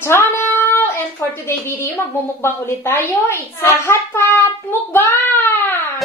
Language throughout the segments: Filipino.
channel! And for today video, magmumukbang ulit tayo. It's a hot pot mukbang!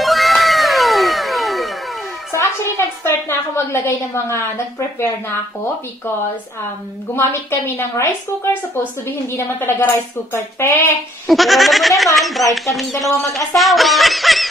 So actually, nag-start na ako maglagay ng mga, nag-prepare na ako because um, gumamit kami ng rice cooker. Supposed to be, hindi naman talaga rice cooker, te. Pero alam mo naman, bright kaming dalawa mag-asawa.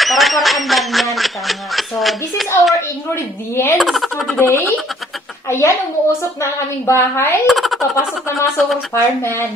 Para-paraan lang yan. Ito nga. So, this is our ingredients for today. Ayan, umuusok na ang aming bahay. Papasok na mga sobrang fireman.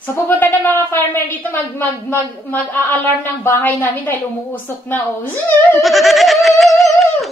So, pupunta na mga fireman dito, mag, mag, mag, mag-a-alarm ng bahay namin dahil umuusok na, oh.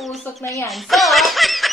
Uusok na yan. So,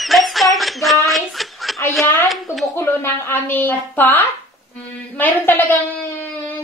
let's start, guys. Ayan, kumukulo ng aming hot pot. Mm, mayroon talagang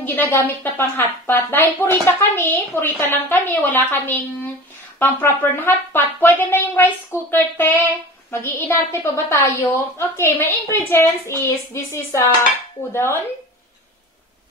ginagamit na pang hot pot. Dahil purita kami, purita lang kami, wala kaming pang proper na hot pot. Pwede na yung rice cooker, te. Mag-iinarte pa ba tayo? Okay, my ingredients is, this is uh, udon.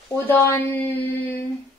Udon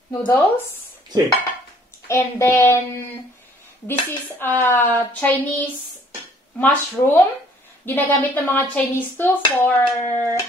noodles. Sì. And then, this is uh, Chinese mushroom. Ginagamit ng mga Chinese to for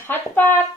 hot pot.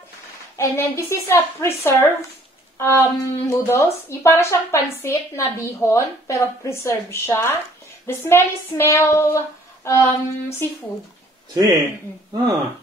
And then, this is a preserved um, noodles. Yung para siyang pansit na bihon, pero preserved siya. The smell is smell um, seafood. Sì. Ah.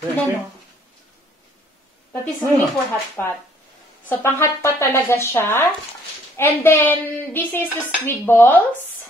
Tignan Senti. mo. That is really Mm. for hot pot. So, pang hot pot talaga siya. And then, this is the squid balls.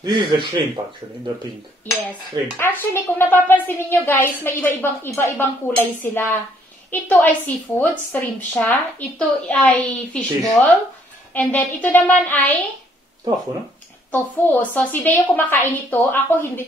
This is the shrimp actually, the pink. Yes. Shrimp. Actually, kung napapansin niyo guys, may iba-ibang iba-ibang kulay sila. Ito ay seafood, shrimp siya. Ito ay fish Fish. ball. And then, ito naman ay Tofu, no? Tofu. So, si Deo kumakain ito. Ako, hindi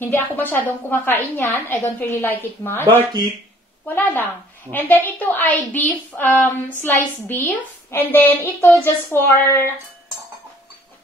hindi ako masyadong kumakain yan. I don't really like it much. Bakit? Wala lang. And then, ito ay beef, um, sliced beef. And then, ito just for...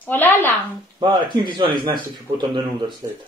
Wala lang. But I think this one is nice if you put on the noodles later.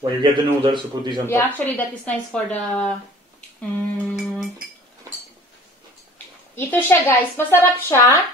When you get the noodles, you put this on Yeah, top. actually, that is nice for the... Mm, ito siya, guys. Masarap siya.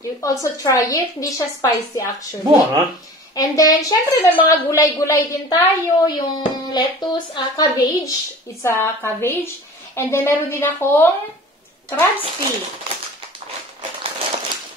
You also try it. Hindi siya spicy, actually. Buona. And then, syempre, may mga gulay-gulay din tayo. Yung lettuce, ah, cabbage. It's a cabbage. And then, meron din akong crab stick.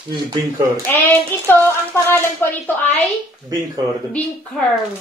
Is bean curd. And ito, ang pangalan po nito ay Bean curd. bean curve.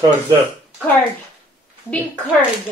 Curd. Curd. Bean curd.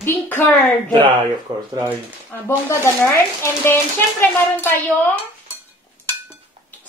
Bean curd. Dry, of course, dry. Ah, bongga ganun. And then, syempre, meron tayong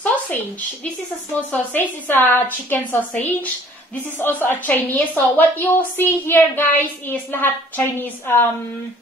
sausage. This is a small sausage. It's a chicken sausage. This is also a Chinese. So, what you see here, guys, is lahat Chinese um,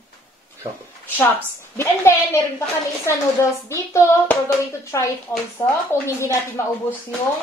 Shop. shops. And then, meron pa kami isa noodles dito. We're going to try it also. Kung hindi natin maubos yung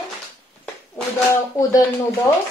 udon, udon noodles.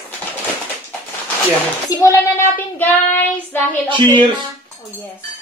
Yeah. Simulan na natin, guys. Dahil okay Cheers! na. Oh, yes.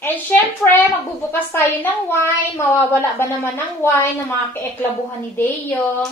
And syempre, magbubukas tayo ng wine. Mawawala ba naman ng wine na mga kaeklabuhan ni Deo?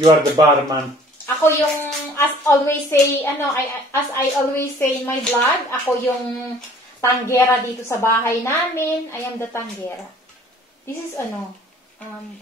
You are the barman. Ako yung, as always say, ano, I, as I always say in my vlog, ako yung tanggera dito sa bahay namin. I am the tanggera. This is ano, um,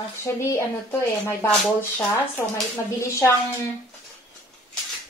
actually, ano to eh, may bubbles siya. So, may, mabilis siyang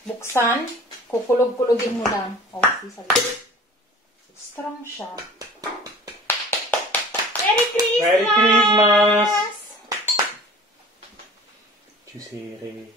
buksan. Kukulog-kulogin mo lang. Oh, see. Strong siya. Merry Christmas! Merry Christmas! Sei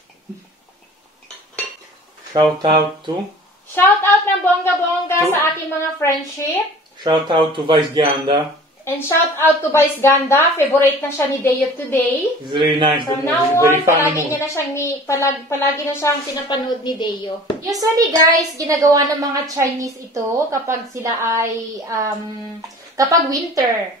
Shout out to Shout out ng bongga-bongga sa ating mga friendship. Shout out to Vice Ganda. And shout out to Vice Ganda. Favorite na siya ni Deo today. It's very nice. From now on, palagi niya na siyang, ni- palagi, palagi na siyang pinapanood ni Deo. Usually guys, ginagawa ng mga Chinese ito kapag sila ay, um, kapag winter.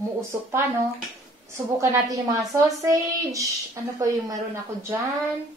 Umuusok pa, no? Subukan natin yung mga sausage. Ano pa yung meron ako dyan?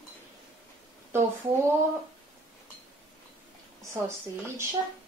Tofu. Sausage.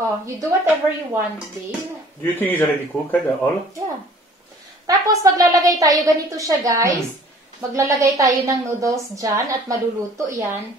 Oh, you do whatever you want, babe. Do you think it's already cooked uh, all? Yeah. Tapos, maglalagay tayo, ganito siya, guys. Maglalagay tayo ng noodles dyan at maluluto yan.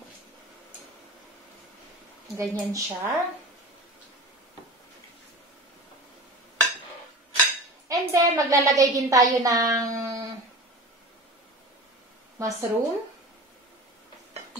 Ganyan siya. And then, maglalagay din tayo ng mushroom.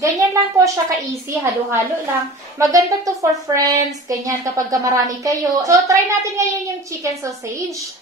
Ganyan lang po siya ka-easy, halo-halo lang. Maganda to for friends, ganyan kapag ka marami kayo. So, try natin ngayon yung chicken sausage.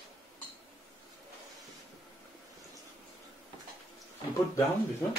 You put down this one?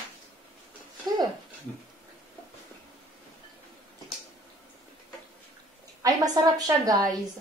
Sure. Ay, masarap siya, guys.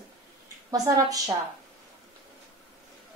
Masarap siya.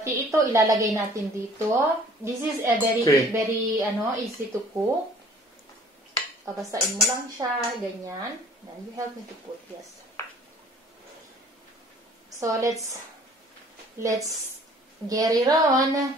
Ito, ilalagay natin dito. This is a very, Okay. very, ano, easy to cook. Pabasain mo lang siya, ganyan. Now, you help me to put, yes. So, let's, let's get it on.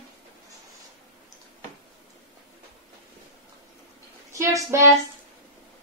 Cheers, Beth.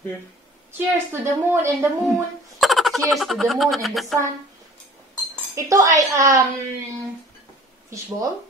Here. Cheers to the moon and the moon. Cheers to the moon and the sun. Ito ay um fishball.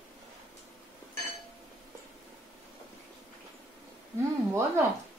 Mmm, bueno.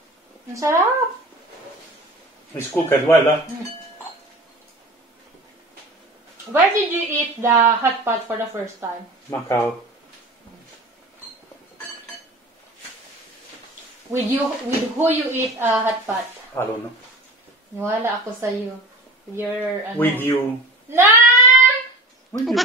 Ang sarap. Cooked as well, huh? Where did you eat the hot pot for the first time? Macau. With you, with who you eat a hot pot? Don't know. Wala ako sa iyo. Your, ano? With you. Na! With you.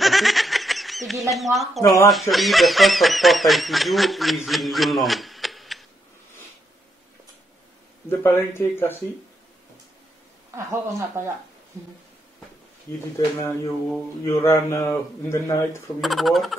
Tigilan mo ako. No, actually, the first hot pot I with you is in Yunnan. The palenque kasi. Ah, oo nga pala. You did uh, you you run uh, in the night from your work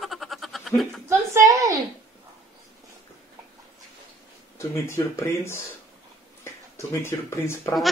Sansel! to meet your prince, to meet your prince Franz.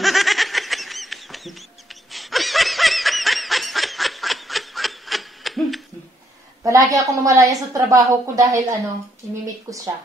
Palagi ako lumalaya sa trabaho ko dahil ano, imimit ko siya.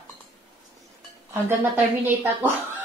Hanggang na-terminate ako.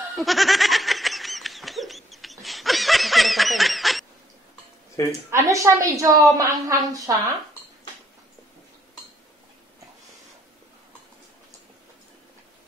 See, ano siya, medyo maanghang siya.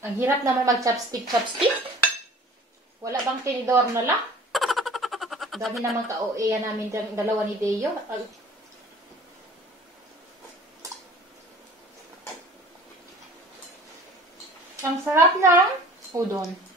Ang hirap naman mag-chopstick-chopstick. Wala bang tinidor na lang? Dami naman ka-OA namin dal- dalawa ni Deo. Ay, Ang sarap ng udon.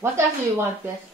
What else do you want, Beth?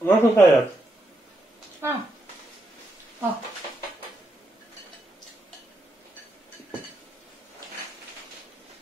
was that? Ah. Oh.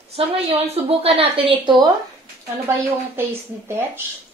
So ngayon, subukan natin ito. Ano ba yung taste ni Tetch?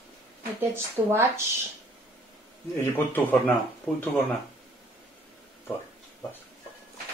Ni Tetch to watch. You put two for now. Put two for now. Four. Basta.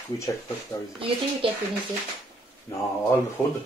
We check first Do you think you can finish it? No, all the food.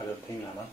Think naman.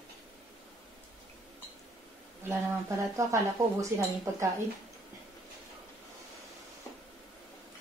Wala naman pala ito. Akala ko ubusin namin yung pagkain.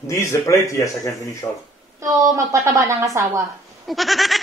This is the plate, yes, I can finish all. So, magpataba ng asawa.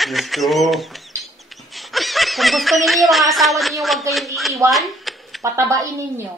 Yes, two. Kung gusto ninyo yung mga asawa ninyo, huwag kayong iiwan. Patabain ninyo.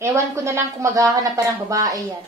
Ewan ko na lang kung maghahanap pa ng babae yan.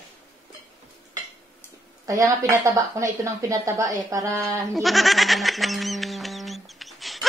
Kaya nga pinataba ko na ito ng pinataba eh, para hindi na maghahanap ng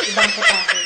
ibang putake.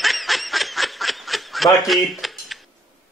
Bakit?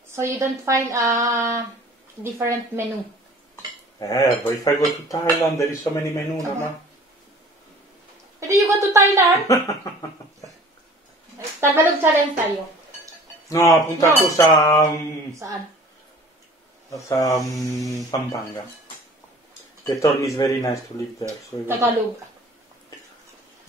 So you don't find a different menu. Eh, but if I go to Thailand, there is so many menu naman. Pero you go to Thailand? Tagalog challenge tayo. No, punta No. ko sa, um, Saan? sa um, Pampanga. Me it's very nice to live there. So Tagalog.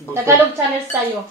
gusto, Tagalog challenge tayo.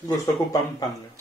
gusto ko Pampanga.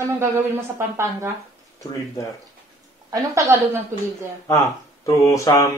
Anong gagawin mo sa Pampanga? To live there. Anong Tagalog ng to live there? Ah, to some...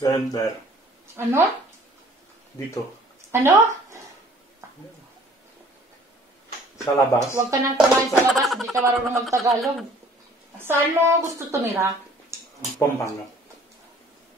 Then there. Ano? Dito. Ano? Sa labas. Huwag ka nang kumain sa labas, hindi ka marunong mag-Tagalog. Saan mo gusto tumira? Pampanga.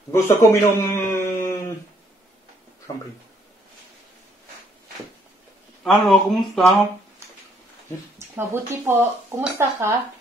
Gusto ko minom... Champagne. Ano, kumusta? Mabuti po. Kumusta ka?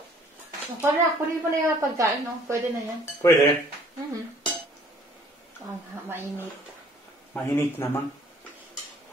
O, Para, kunin mo na yung pagkain, no? Pwede na yan. Pwede. Mhm. Ah, mainit. Mahinit naman.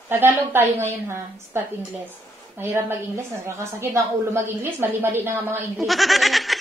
Tagalog tayo ngayon, ha? Start English. Mahirap mag-English. Nakakasakit ang ulo mag-English. Mali-mali na nga mga English.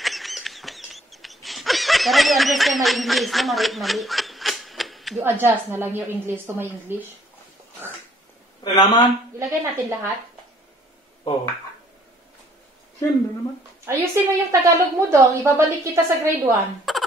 Pero you understand my English, no? Mali-mali. You adjust na lang your English to my English. Eh naman. Ilagay natin lahat. Oh. Siyempre naman. Ayusin mo yung Tagalog mo dong. Ibabalik kita sa grade 1.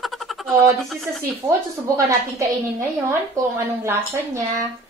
So, this is a seafood. Susubukan natin kainin ngayon kung anong lasa niya.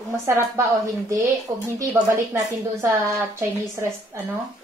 Kung masarap ba o hindi. Kung hindi, ibabalik natin doon sa Chinese rest, ano,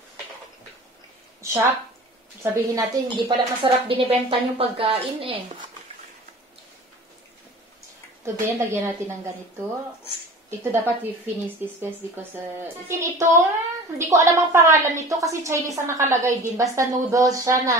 shop. Sabihin natin, hindi pala masarap binibenta yung pagkain eh. Ito din, lagyan natin ng ganito. Ito dapat we finish this first because uh, natin itong hindi ko alam ang pangalan nito kasi Chinese ang nakalagay din. Basta noodles siya na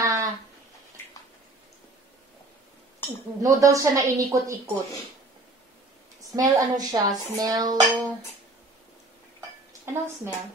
noodles siya na inikot-ikot. Smell ano siya? Smell Anong smell?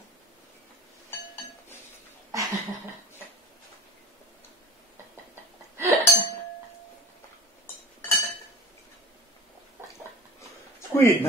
Squid.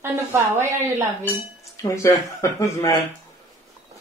Ano pa? Why are you laughing? That? man?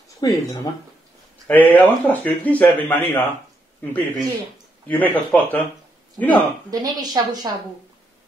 Squid naman. Eh, I want to ask you, this have in Manila, in Philippines, Si. you make a spot, huh? You know, The name is Shabu Shabu.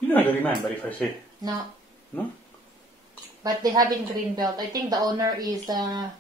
you know I don't remember if I say, No. no? But they have in Greenbelt. I think the owner is uh,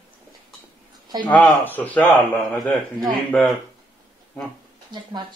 Chinese. Ah, social, like that, in No. Greenberg. No? Not much.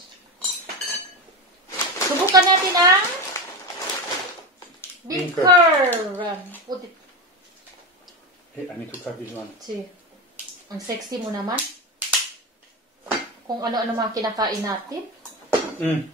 Subukan natin ang Binker. Binker. Put it. Hey, I need to cut this one. See. Ang sexy mo naman. Kung ano-ano mga kinakain natin. Mm.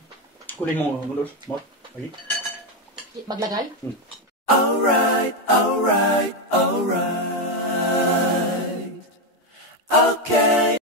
Kunin mo, noodles, more. Lagi. Maglagay. Alright, alright, alright. Okay.